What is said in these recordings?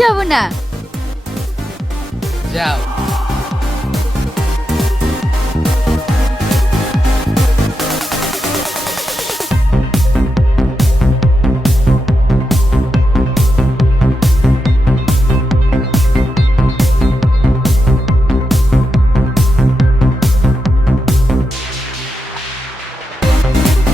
যাব না। যাও।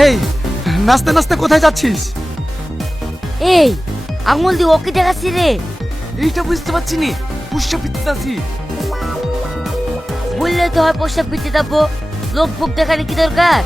এই নাচতে নাচতে কোথায় যাচ্ছিস? এই আঙুল দিয়ে ওকে দেখাচ্ছি রে। এইটা বুঝতে পারছি নি পুষ্য পিত্তাছি বললে তো হয় পোশাক পিতে যাব লোক ফুক দেখানি কি দরকার?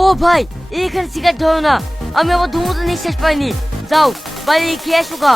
ও ভাই এখানে সিগারেট ধরো না আমি আবার ধুমোতে নিঃশ্বাস পাইনি। যাও বাইরে খেয়ে আসো গা।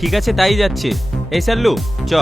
ঠিক আছে তাই যাচ্ছে। এই সাল্লু চ।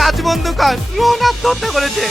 নাচ বন্ধ কাজ রোনাথ আত্মহত্যা করেছে।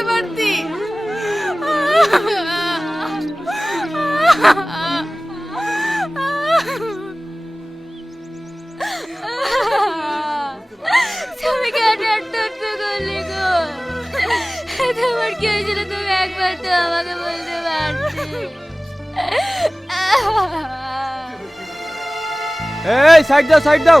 এই সাইড দাও সাইড দাও।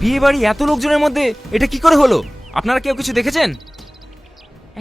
বিয়ে বাড়ি এত লোকজনের মধ্যে এটা কি করে হলো? আপনারা কেউ কিছু দেখেছেন?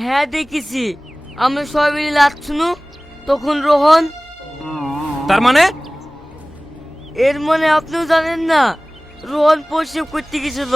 হ্যাঁ দেখেছি। আমরা সবাই মিলে লাচ্ছুনু তখন রোহন। তার মানে? এর মানে আপনিও জানেন না রোহন প্রসব করতে গেছিল।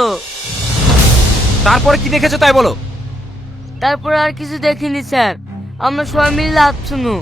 তারপরে কি দেখেছ তাই বলো। তারপর আর কিছু দেখিনি স্যার। আমরা সবাই মিলে লাচ্ছুনু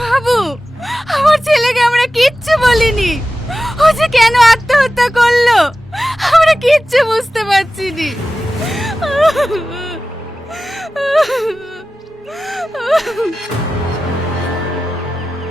বাবু আমার ছেলেকে আমরা কিচ্ছু বলিনি। ও যে কেন আত্মহত্যা করল আমরা কিচ্ছু বুঝতে পারছি নি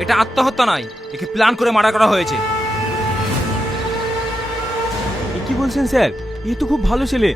এটা আত্মহত্যা নয় একে প্ল্যান করে মারা করা হয়েছে। কি বলছেন স্যার? এ তো খুব ভালো ছেলে।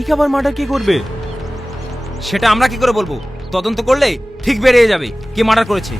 একে আবার মার্ডার কে করবে? সেটা আমরা কি করে বলব? তদন্ত করলে ঠিক বেরিয়ে যাবে কে মার্ডার করেছে।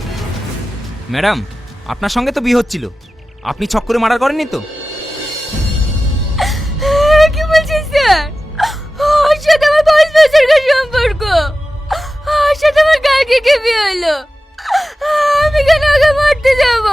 ম্যাডাম আপনার সঙ্গে তো বিয়ে হচ্ছিল। আপনি ছক করে মার্ডার করেননি তো? কি বলছেন স্যার? ওর সাথে আমার পাঁচ বছরকার সম্পর্ক। ওর সাথে আমার কালকে কে বিয়ে হলো? আমি কেন ওকে মারতে যাব?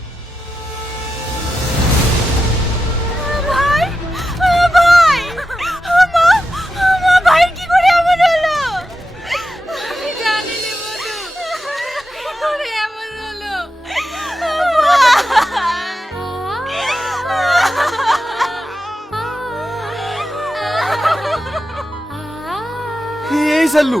এই সাল্লু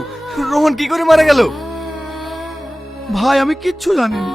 রোহন কি করে মারা গেল? ভাই আমি কিচ্ছু জানিনি।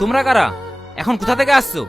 তোমরা কারা? এখন কোথা থেকে আসছো?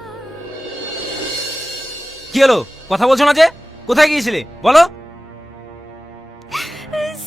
কি হলো? কথা বলছো না যে? কোথায় গিয়েছিলে? বলো।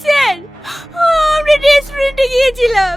স্যার আমরা রেস্টুরেন্টে গিয়েছিলাম।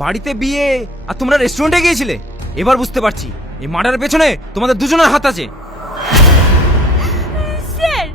বাড়িতে বিয়ে আর তোমরা রেস্টুরেন্টে গিয়েছিলে? এবার বুঝতে পারছি। এই মার্ডারের পেছনে তোমাদের দুজনের হাত আছে। স্যার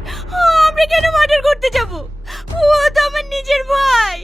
আমরা কেন মার্ডার করতে যাব? ও তো আমার নিজের ভাই।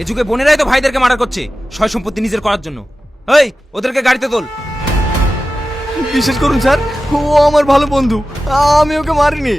এ যুগে বোনেরাই তো ভাইদেরকে মার্ডার করছে সয় সম্পত্তি নিজের করার জন্য। এই ওদেরকে গাড়িতে তোল। বিশ্বাস করুন স্যার ও আমার ভালো বন্ধু আমি ওকে মারিনি।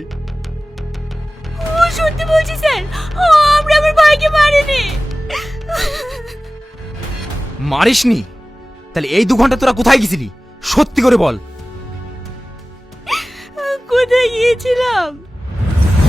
ও সত্যি বলছি স্যার আমরা আমার ভাইকে মারিনি। মারিসনি? তাহলে এই দু ঘণ্টা তোরা কোথায় গেছিলি? সত্যি করে বল। কোথায় গিয়েছিলাম?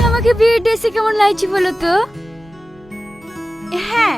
আমাকে বিয়ের ড্রেসে কেমন লাগছে বলো তো? হ্যাঁ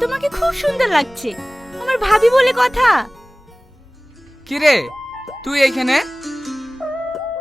তোমাকে খুব সুন্দর লাগছে। আমার ভাবি বলে কথা। কিরে তুই এইখানে?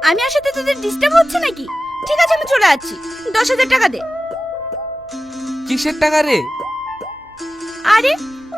আমি আসাতে তোদের ডিস্টার্ব হচ্ছে নাকি? ঠিক আছে আমি চলে যাচ্ছি দশ হাজার টাকা দে। কিসের টাকা রে? আরে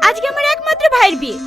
আজকে আমার একমাত্র ভাইয়ের বিয়ে।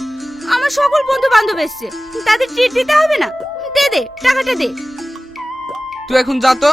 আমার সকল বন্ধু বান্ধব এসছে। তাদের ট্রিট দিতে হবে না? দে দে টাকাটা দে। তুই এখন যা তো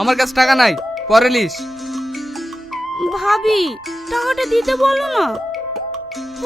আমার কাছে টাকা নাই পরে লিস। ভাবি টাকাটা দিতে বলো না।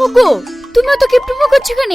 ওগো তুমি তো কিপটুপো করছ কেন?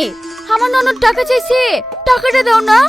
আমার ননদ টাকা চাইছে টাকাটা দাও না।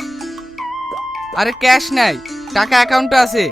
আরে ক্যাশ নাই টাকা অ্যাকাউন্টে আছে।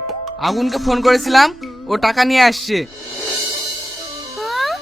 আগুনকে ফোন করেছিলাম ও টাকা নিয়ে আসছে। হ্যাঁ?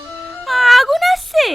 আগুন আসছে?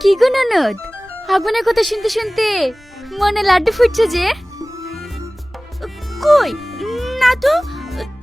কি গো ননদ? আগুনের কথা শুনতে শুনতে মনে লাড্ডু ফুটছে যে। কই? না তো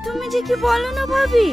তুমি যে কি বলো না ভাবি?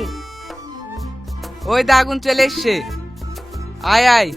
ওই দা আগুন চলে এসছে। আয় আয়।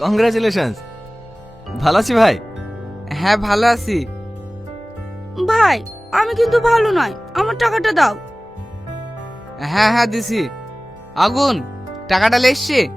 কংগ্রাচুলেশনস ভালো আছি ভাই? হ্যাঁ ভালো আছি। ভাই আমি কিন্তু ভালো নয় আমার টাকাটা দাও। হ্যাঁ হ্যাঁ দিছি। আগুন। টাকাটা লেসছে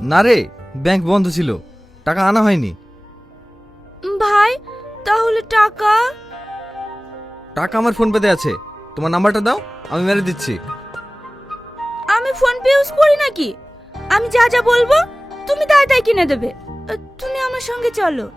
না রে ব্যাংক বন্ধ ছিল। টাকা আনা হয়নি। ভাই তাহলে টাকা? টাকা আমার ফোন পেতে আছে। তোমার নাম্বারটা দাও আমি মেরে দিচ্ছি। আমি ফোন পে ইউজ করি নাকি? আমি যা যা বলব তুমি তাই তাই কিনে দেবে। আহ, তুমি আমার সঙ্গে চলো।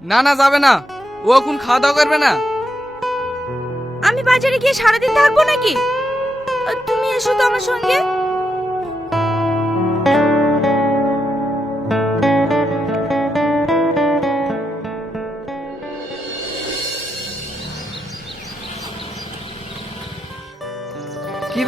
না না যাবে না। ও এখন খাওয়া দাওয়া করবে না। আমি বাজারে গিয়ে সারাদিন থাকব নাকি? আহ, তুমি এসো তো আমার সঙ্গে।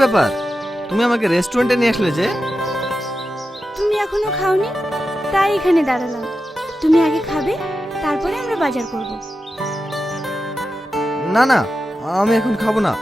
ব্যাপার? তুমি আমাকে রেস্টুরেন্টে নিয়ে আসলে যে। তুমি এখনও খাওনি? তাই এখানে দাঁড়ালাম। তুমি আগে খাবে তারপরে আমরা বাজার করব। না না আমি এখন খাব না।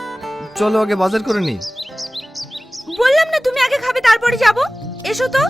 চলো আগে বাজার করে নি বললাম না তুমি আগে খাবে তারপরে যাব। এসো তো।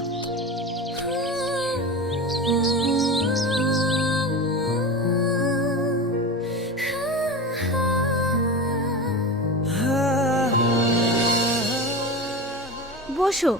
বসো।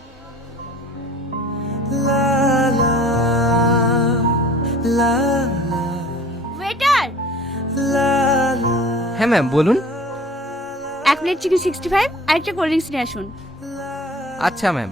ওয়েটার হ্যাঁ ম্যাম বলুন। এক প্লেট চিকেন সিক্সটি ফাইভ আর একটা কোল্ড ড্রিঙ্কস নিয়ে আসুন। আচ্ছা ম্যাম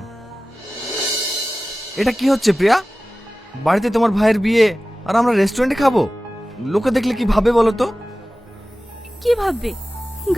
এটা কি হচ্ছে প্রিয়া? বাড়িতে তোমার ভাইয়ের বিয়ে আর আমরা রেস্টুরেন্টে খাব? লোকে দেখলে কি ভাবে বলো তো? কি ভাববে?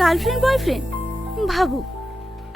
গার্লফ্রেন্ড বয়ফ্রেন্ড ভাবো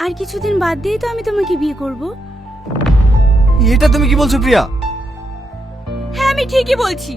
আর কিছুদিন বাদ দিয়েই তো আমি তোমাকে বিয়ে করব। এটা তুমি কি বলছো প্রিয়া? হ্যাঁ আমি ঠিকই বলছি।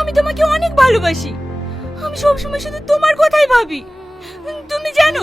আমি তোমাকে অনেক ভালোবাসি। আমি সবসময় শুধু তোমার কথাই ভাবি। তুমি জানো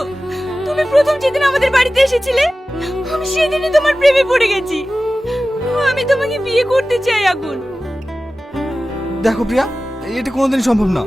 তুমি প্রথম যেদিন আমাদের বাড়িতে এসেছিলে আমি সেদিনই তোমার প্রেমে পড়ে গেছি। আমি তোমাকে বিয়ে করতে চাই আগুন। দেখো প্রিয়া এটা কোনোদিন সম্ভব না।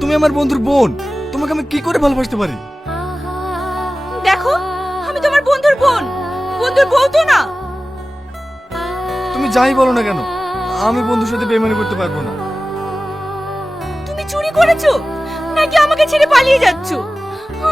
তুমি আমার বন্ধুর বোন। তোমাকে আমি কি করে ভালোবাসতে পারি? দেখো বন্ধুর বোন। বন্ধুর বউ তো না। তুমি যাই বলো না কেন আমি বন্ধুর সাথে বেমানি করতে পারব না। তুমি চুরি করেছ নাকি আমাকে ছেড়ে পালিয়ে যাচ্ছো?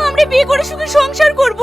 আমরা বিয়ে করে সুখে সংসার করব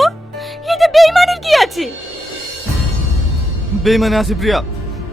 এতে বেইমানের কি আছে? বেমানে আছে প্রিয়া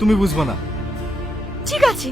তুমি বুঝবা না। ঠিক আছে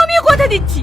আমিও কথা দিচ্ছি।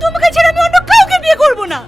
তোমাকে ছেড়ে আমি অন্য কাউকে বিয়ে করব না।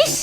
ইস!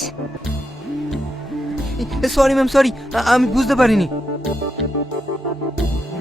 সরি ম্যাম সরি আমি বুঝতে পারিনি।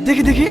দেখি দেখি।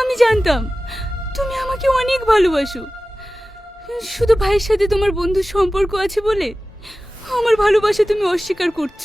আমি জানতাম। তুমি আমাকে অনেক ভালোবাসো। শুধু ভাইয়ের সাথে তোমার বন্ধুর সম্পর্ক আছে বলে? আমার ভালোবাসা তুমি অস্বীকার করছ।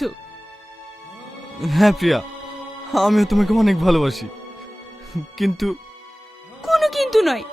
হ্যাঁ প্রিয়া আমিও তোমাকে অনেক ভালোবাসি। কিন্তু কোনো কিন্তু নয়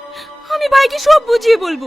আমি ভাইকে সব বুঝিয়ে বলব।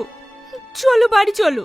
চলো বাড়ি চলো।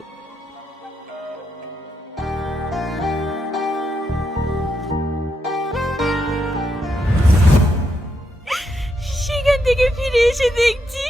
সেখান থেকে ফিরে এসে দেখছি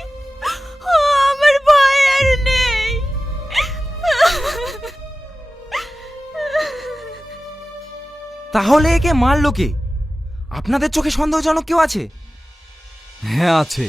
আমার ভাই আর নেই। তাহলে একে মারলো কে? আপনাদের চোখে সন্দেহজনক কেউ আছে? হ্যাঁ আছে।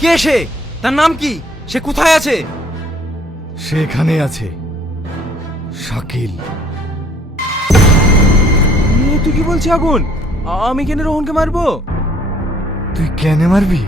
কে সে? তার নাম কি? সে কোথায় আছে? সে এখানে আছে। শাকিল। তুই কি বলছিস আগুন? আমি কেন রোহনকে মারবো? তুই কেন মারবি?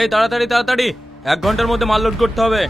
এই তাড়াতাড়ি তাড়াতাড়ি। এক ঘণ্টার মধ্যে মাল লোড করতে হবে।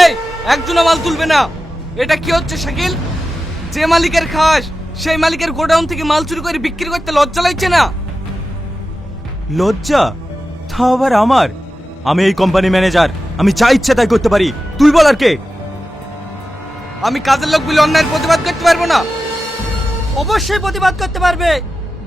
এই একজনও মাল তুলবে না। এটা কি হচ্ছে শাকিল? যে মালিকের খাস সেই মালিকের গোডাউন থেকে মাল চুরি করে বিক্রি করতে লজ্জা লাগছে না? লজ্জা? তা আবার আমার? আমি এই কোম্পানি ম্যানেজার। আমি যা ইচ্ছে তাই করতে পারি। তুই বল আর কে? আমি কাজের লোক বলে অন্যায়ের প্রতিবাদ করতে পারব না। অবশ্যই প্রতিবাদ করতে পারবে।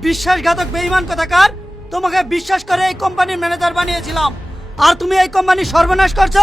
বিশ্বাসঘাতক বেঈমান কথাকার তোমাকে বিশ্বাস করে এই কোম্পানির ম্যানেজার বানিয়েছিলাম। আর তুমি এই কোম্পানির সর্বনাশ করছ?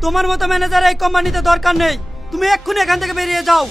তোমার মতো ম্যানেজার এই কোম্পানিতে দরকার নেই। তুমি এক্ষুনি এখান থেকে বেরিয়ে যাও।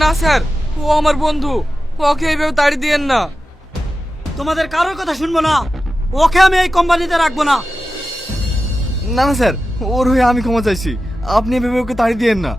না স্যার। ও আমার বন্ধু। ওকে এইভাবে তাড়ি দিয়েন না। তোমাদের কারোর কথা শুনব না। ওকে আমি এই কোম্পানিতে রাখব না। না না স্যার। ওর হয়ে আমি ক্ষমা চাইছি। আপনি এভাবে ওকে তাড়ি দিয়েন না।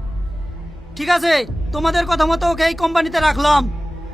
ঠিক আছে তোমাদের কথা মতো ওকে এই কোম্পানিতে রাখলাম।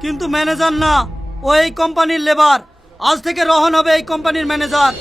কিন্তু ম্যানেজার না। ও এই কোম্পানির লেবার। আজ থেকে রহন হবে এই কোম্পানির ম্যানেজার।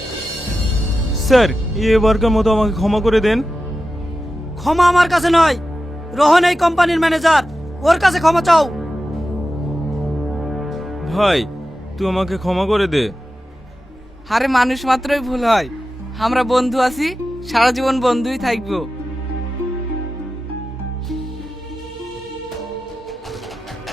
স্যার এবারকার মতো আমাকে ক্ষমা করে দেন। ক্ষমা আমার কাছে নয় রোহন এই কোম্পানির ম্যানেজার। ওর কাছে ক্ষমা চাও। ভাই তুই আমাকে ক্ষমা করে দে। আরে মানুষ মাত্রই ভুল হয়। আমরা বন্ধু আছি সারা জীবন বন্ধুই থাকব।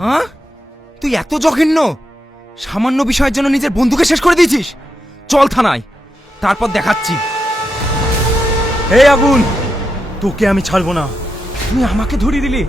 হ্যাঁ? তুই এত জঘন্য! সামান্য বিষয়ের জন্য নিজের বন্ধুকে শেষ করে দিয়েছিস! চল থানায়! তারপর দেখাচ্ছি। এই আগুন তোকে আমি ছাড়বো না। তুই আমাকে ধরিয়ে দিলি।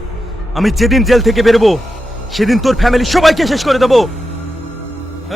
আমি যেদিন জেল থেকে বেরোবো, সেদিন তোর ফ্যামিলি সবাইকে শেষ করে দেবো।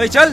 এই, চল!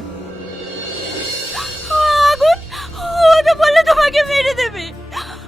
আগুন! ও তো বললে তোমাকে মেরে দেবে।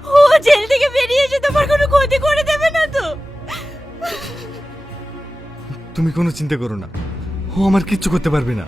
ও জেল থেকে বেরিয়ে তুমি কোনো চিন্তা করো না। ও আমার কিচ্ছু করতে পারবে না।